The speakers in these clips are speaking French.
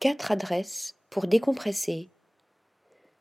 quatre adresses pour décompresser.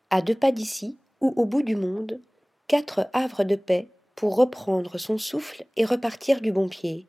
À deux pas d'ici, ou au bout du monde, quatre havres de paix pour reprendre son souffle et repartir du bon pied.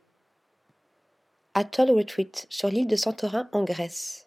Atoll Retreat sur l'île de Santorin en Grèce.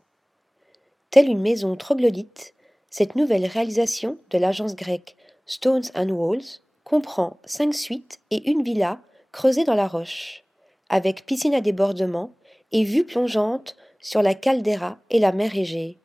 Telle une maison troglodyte, cette nouvelle réalisation de l'agence grecque Stones and Walls comprend cinq suites et une villa creusée dans la roche, avec piscine à débordement et vue plongeante sur la caldeira et la mer Égée.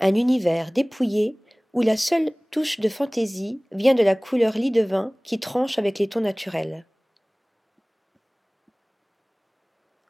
Un univers dépouillé où la seule touche de fantaisie vient de la couleur lit de vin qui tranche avec les tons naturels.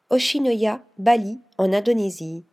Oshinoya, Bali, en Indonésie.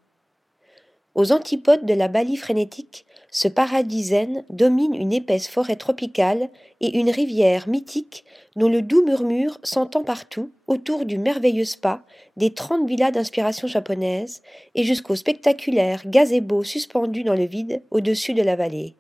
Aux antipodes de la Bali frénétique, ce paradis zen domine une épaisse forêt tropicale et une rivière mythique dont le doux murmure s'entend partout autour du merveilleux spa des trente villas d'inspiration japonaise et jusqu'au spectaculaire gazebo suspendu dans le vide au-dessus de la vallée.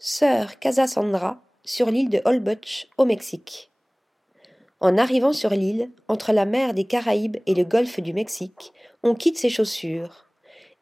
Sœur Casasandra sur l'île de Holbox au Mexique. En arrivant sur l'île, entre la mer des Caraïbes et le golfe du Mexique, on quitte ses chaussures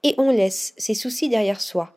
et on laisse ses soucis derrière soi.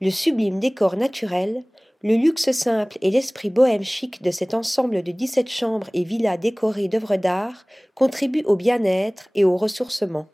Le sublime décor naturel, le luxe simple et l'esprit bohème chic de cet ensemble de dix-sept chambres et villas décorées d'œuvres d'art contribuent au bien-être et au ressourcement.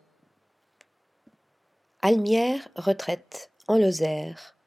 Almière retraite en Lozère,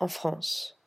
en France.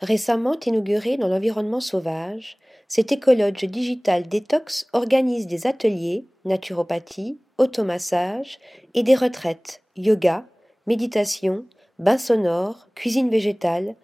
Récemment inaugurée dans l'environnement sauvage, cet écologe digital détox organise des ateliers, naturopathie, automassage et des retraites, yoga, méditation, bains sonores, cuisine végétale,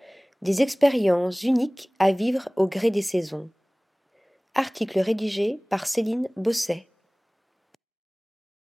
des expériences uniques à vivre au gré des saisons. Article rédigé par Céline Bosset.